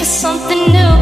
for something new.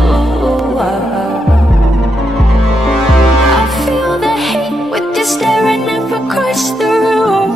I feel the hate with you staring across the room.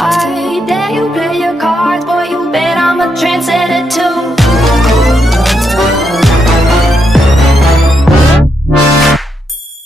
I dare you play your cards, boy. You bet I'm a trendsetter too.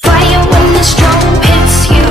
Fire when the strobe hits you.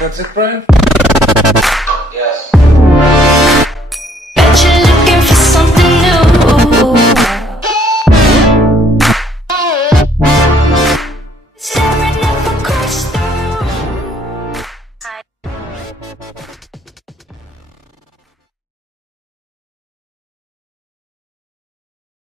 That's it, Brian? Yes.